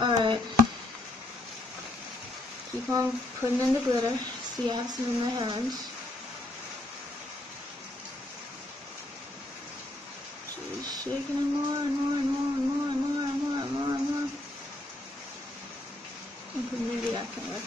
Alright. Keep on putting in the glitter. See, I have some in my hands. She's shaking it more and more and more and more and more and more and more and more. Okay, maybe that can work.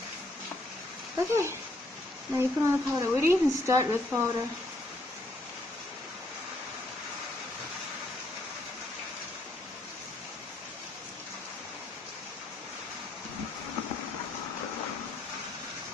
Okay. Now you put on the powder. Where do you even start with powder?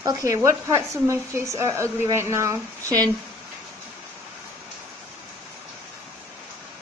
Okay, what parts of my face are ugly right now? Chin.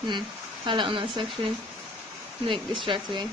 Hmm, highlight on that section. Like, distract me.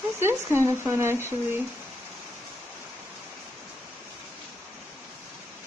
This is kind of fun, actually.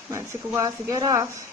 Might take a while to get off.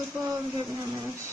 Clip all the mesh.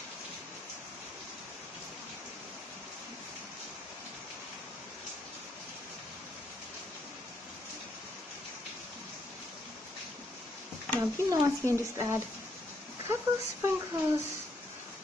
Now, you know what, you can just add a couple sprinkles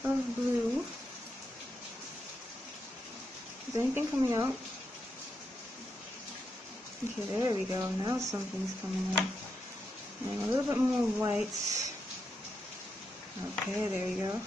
of blue. Is anything coming out? Okay, there we go. Now something's coming out. And a little bit more white. Okay, there you go.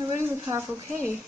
Already look half okay.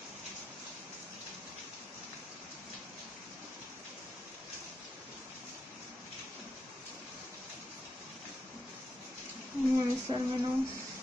Gonna set my nose.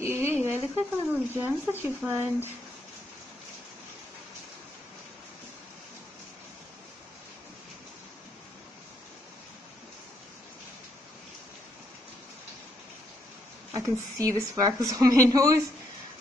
Ew, I look like little gems that you find. I can see the sparkles on my nose.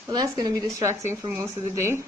Well, that's going to be distracting for most of the day.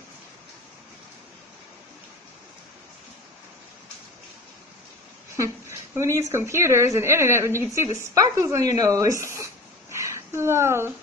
Who needs computers and internet when you can see the sparkles on your nose? Lol.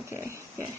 Okay, okay.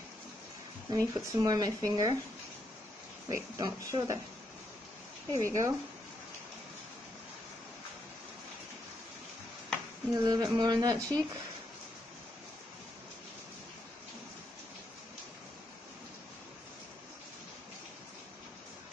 Let me put some more on my finger. Wait, don't show that. There we go. A little bit more on that cheek.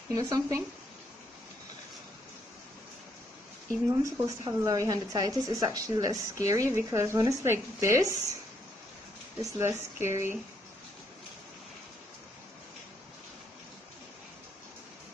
You know something? Even though I'm supposed to have labiohydatitis, it's actually less scary because when it's like this, it's less scary.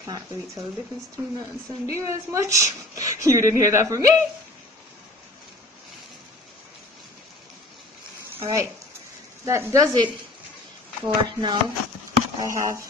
Can't really tell the difference between that and Sandia as much. you didn't hear that from me. Alright, that does it for now. I have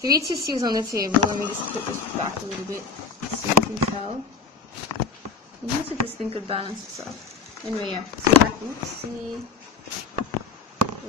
three tissues on the table. Let me just put this back a little bit so you can tell. I need to this thing could balance itself. Anyway, yeah. So I, oopsie.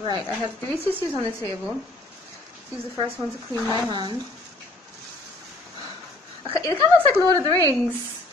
Right, I have three tissues on the table. Use the first one to clean my hand. It kind of looks like Lord of the Rings.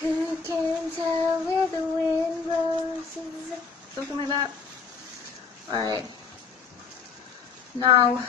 Who can tell where the wind blows? Something like that. Alright. Now,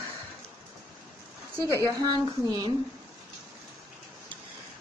to get your hand clean,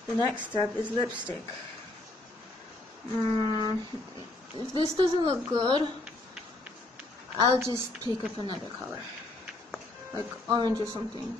the next step is lipstick. Mm, if this doesn't look good, I'll just pick up another color. Like orange or something.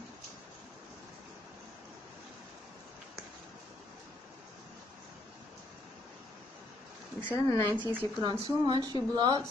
They said in the 90s you put on too much, you blot,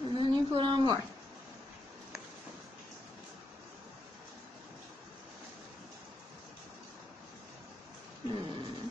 and then you put on more. Hmm.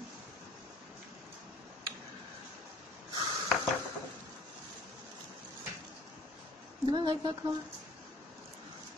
Do I like that color?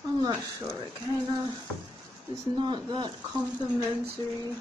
I'm not sure. It kind of is not that complimentary.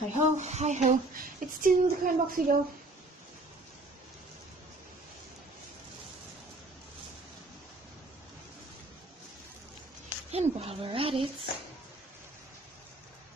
Hi ho, hi ho. It's to the crown box we go. And while we're at it,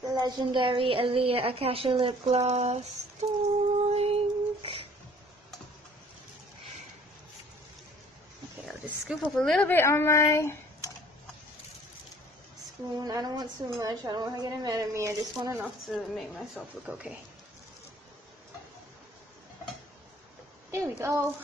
the legendary Aaliyah Akasha lip gloss. Doink. Okay, I'll just scoop up a little bit on my spoon. I don't want too much. I don't want her getting mad at me. I just want enough to make myself look okay. There we go.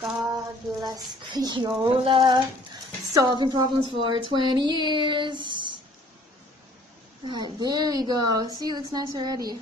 God bless Crayola. Solving problems for 20 years. Alright, there we go. See, looks nice already.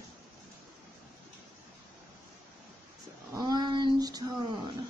It's orange tone.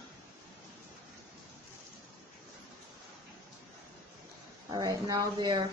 Alright, now their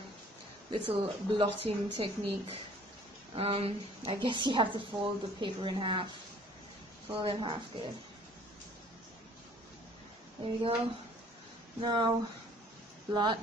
little blotting technique. Um, I guess you have to fold the paper in half. Fold it in half there. There we go. Now, blot.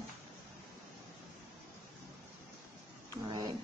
Alright.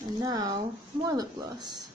And now, more lip gloss.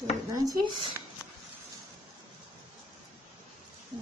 The 90s. Uh,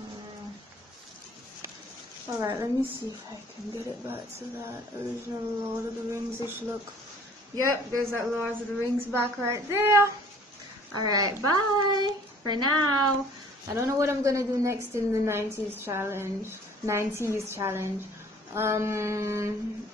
Alright, let me see if I can get it back to that original Lord of the Rings-ish look. Yep, there's that Lord of the Rings back right there. Alright, bye for now. I don't know what I'm gonna do next in the 90s challenge. 90s challenge. Um,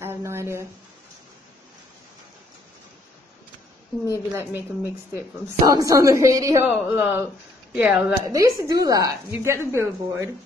I have no idea. Maybe like make a mixtape from songs on the radio. Lol. Yeah, they used to do that. You get the billboard,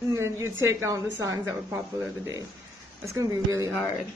and then you take down the songs that were popular the day. That's gonna be really hard.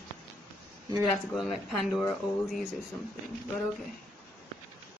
Maybe I have to go on like Pandora Oldies or something. But okay.